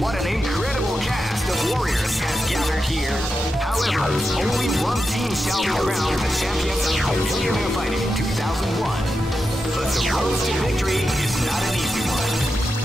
What an incredible cast of warriors has gathered here. However, only one team shall be crowned the champions of Millionaire Fighting 2001. But the road to victory is not an easy one.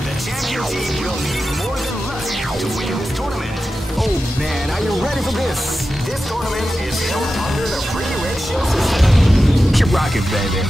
The champion team will need more than luck to win this tournament. Oh man, are you ready for this? This tournament is held under the free ratio system. Keep rocking, baby.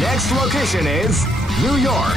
Next location is New York.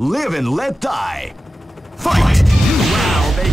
Live and let die. Fight! Wow, they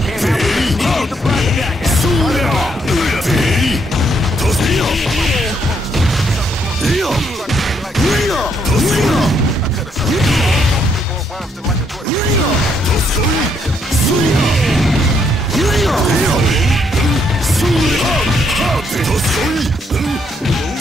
out with the.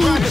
sneaky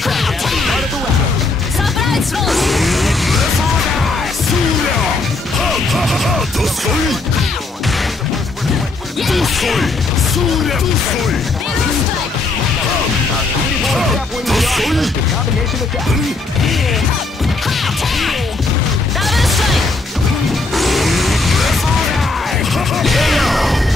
surprise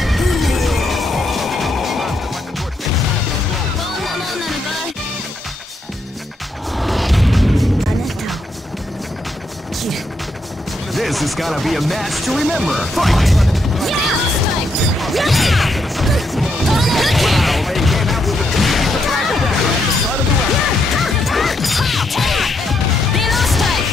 This is gonna be a match to remember. Fight! ビル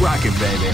rocking, baby.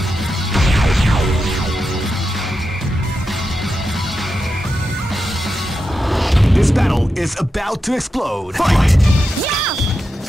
This battle is about to explode. Fight! Yeah!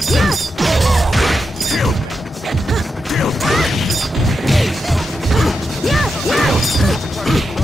Yes! Yeah! Yeah!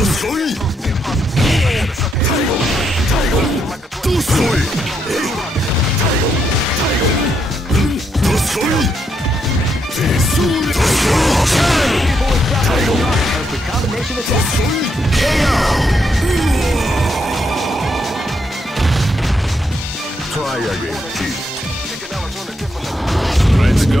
Let's go.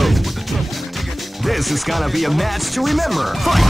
This is gonna be a match to remember. Fight!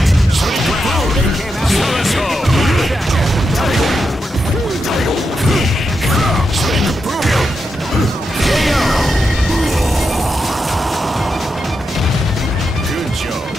Good job.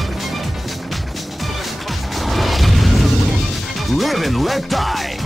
Live and let die.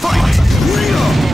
Fight! Real.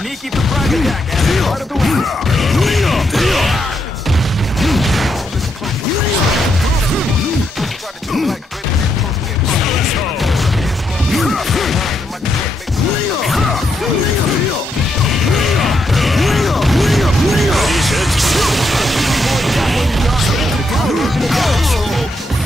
Sneaky for private attack. Part of the way.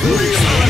Let's go!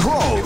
Pro.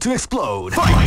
To explode. Fight!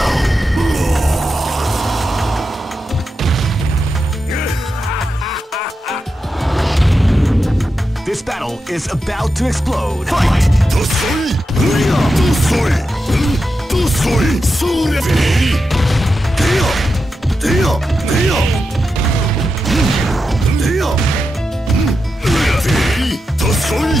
来い。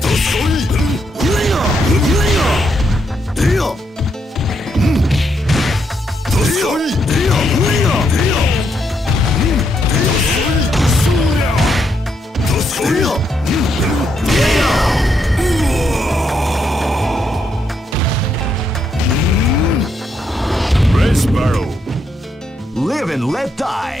And let die.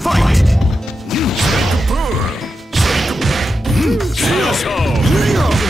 Fight!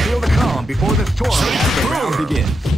Feel the calm before the storm as the round begins.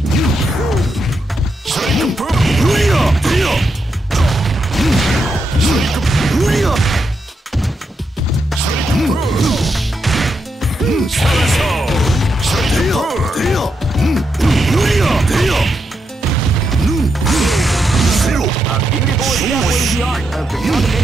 Art of the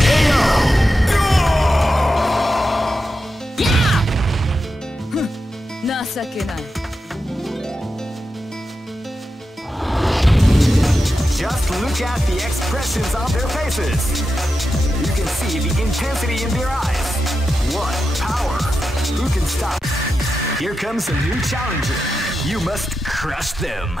comes a new challenger. You must crush them.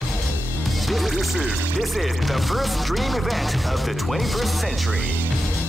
This is this is the first dream event of the 21st century.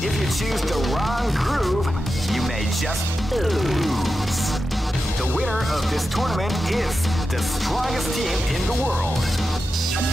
If you choose the wrong groove, you may just lose. The winner of this tournament is the strongest team in the world.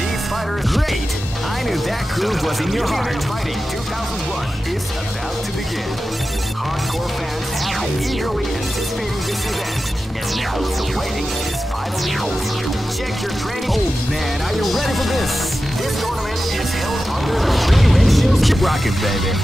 These fighters, great! I knew that groove was in your heart. Fighting 2001 is about to begin. Hardcore fans have been eagerly anticipating this event, and now the waiting is finally over. Check your training. Oh man, are you ready for this? This tournament is held under the free ratio. Keep rocking, baby.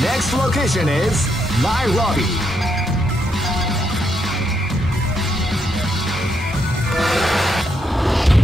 Next location is Nairobi.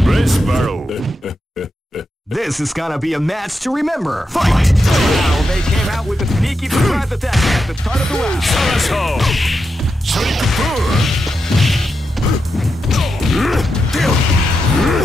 Race battle. This is gonna be a match to remember. Fight! Now they came out with a sneaky surprise attack at the start of the round. Salaso. Shurikupur.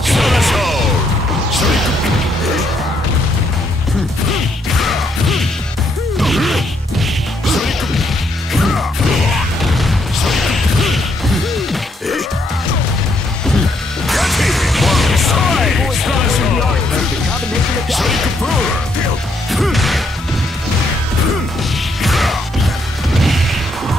Salaso. Shurikupur.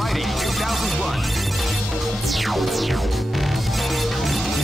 Fighting 2001.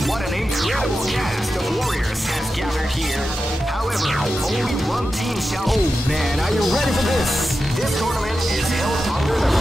What an incredible cast of warriors has gathered here. However, only one team shall. Oh man, are you ready for this? This tournament is held under the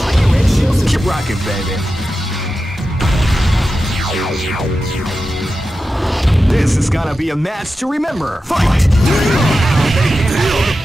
system. Keep rocking, baby. This is gonna be a match to remember. Fight!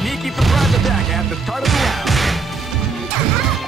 Sneaky surprise attack at the start of the round.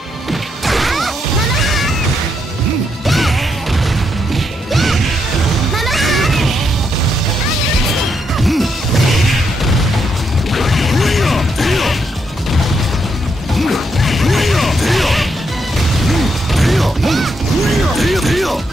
Rio, Rio.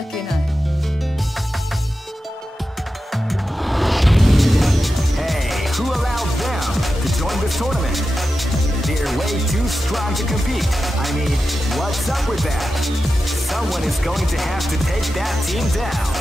Hey, who allowed them to join this tournament? They're way too strong to compete. I mean, what's up with that? Someone is going to have to take that team down.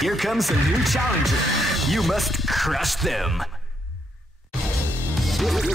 Here comes a new challenger. You must crush them.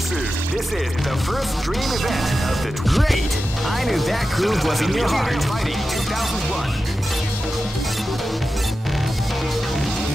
This, is this is the first dream event of the great. I knew that groove was in your heart. Fighting 2001.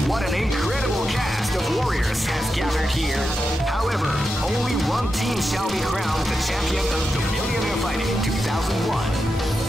What an incredible cast of warriors has gathered here. However, only one team shall be crowned the champion of the Millionaire Fighting 2001.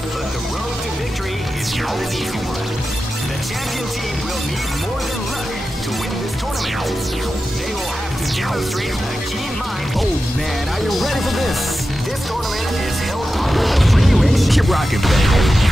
But the road to victory is not an easy one. The champion team will need more than luck to win this tournament, they will have to demonstrate a keen mind. Oh man, are you ready for this? This tournament is held under the freeway. Keep rocking, baby.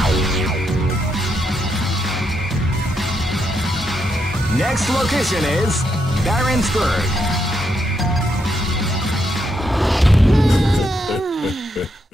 Next location is Barentsburg.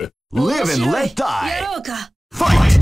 Live and let die. Fight!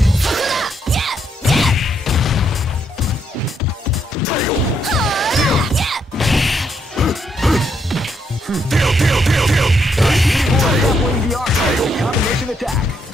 The art the combination attack.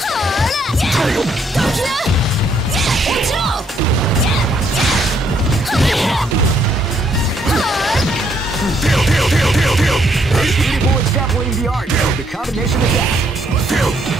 Grappling the the combination attack.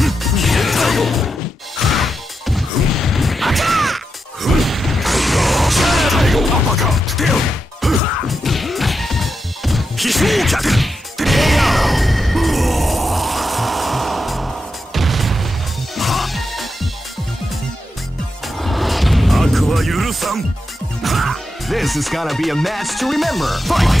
gonna be a match to remember. Fight!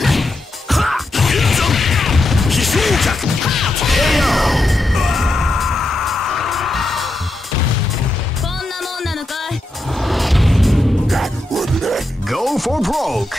Go for broke.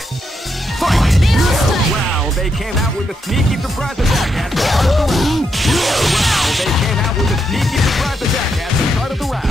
Fight. Wow, they came out with a sneaky surprise attack at the start of the round. Wow, they came out with a sneaky surprise attack at the start of the round.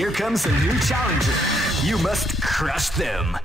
Here comes a new challenger. You must crush them.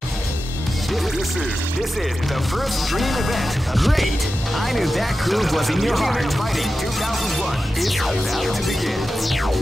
This is this is the first dream event. Great! I knew that groove was in your heart. Fighting 2001 is about to begin.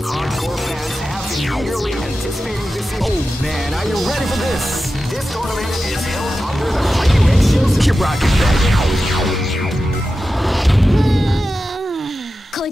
Hardcore fans have been eagerly anticipating this event. Oh man, are you ready for this? This tournament is held under the free ratios. Keep rocking.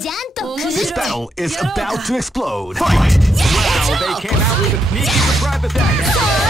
This battle is about to explode. Fight! Wow, they came out with a sneaky surprise attack.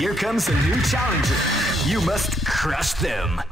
Here comes a new challenger. You must crush them.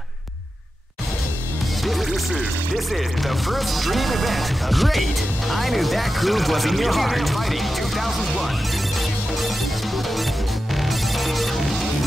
This is this is the first dream event. Great! I knew that groove was in your heart. Fighting 2001.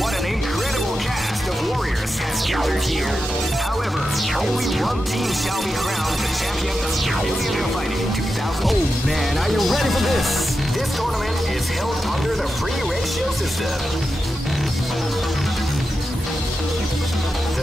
What an incredible cast of warriors has gathered here. However, only one team shall be crowned the champion of Millionaire Fighting 2000. Oh man, are you ready for this? This tournament is held under the free ratio system.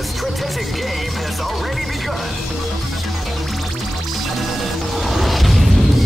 strategic game has already begun.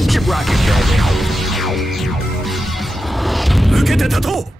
Keep rocking, baby. Look at the tattoo!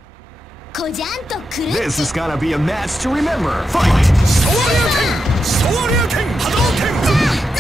This is gonna be a match to remember. Fight!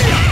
Fight.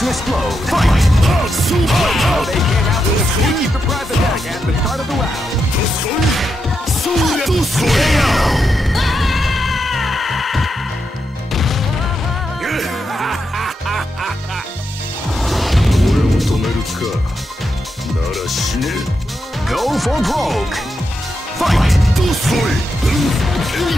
To explode.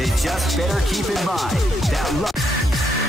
They just better keep in mind that luck.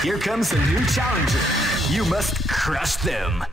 Here comes a new challenger. You must crush them.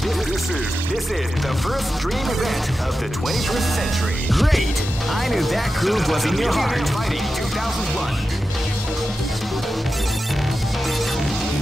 This, this is this is the first dream event of the 21st century. Great! I knew that groove was in your heart. Fighting 2001.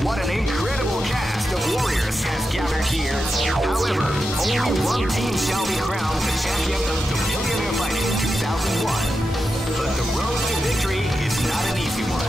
What an incredible cast of warriors has gathered here. However, only one team shall be crowned the champion of the Millionaire Fighting 2001. But the road to victory is not an easy one.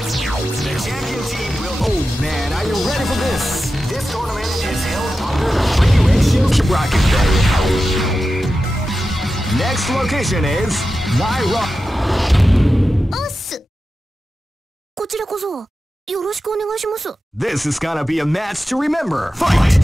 The champion team will. Oh man, are you ready for this? This tournament is held under the free ratio. Keep rocking, baby. Next location is Naira. おっすこちらこそよろしくお願いします This is gonna be a match to remember. Fight!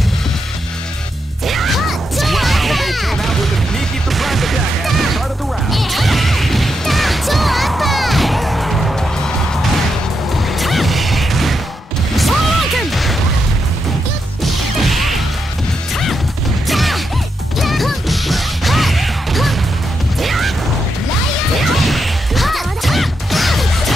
はっちゃ They came out with a sneaky surprise attack at the start of the round.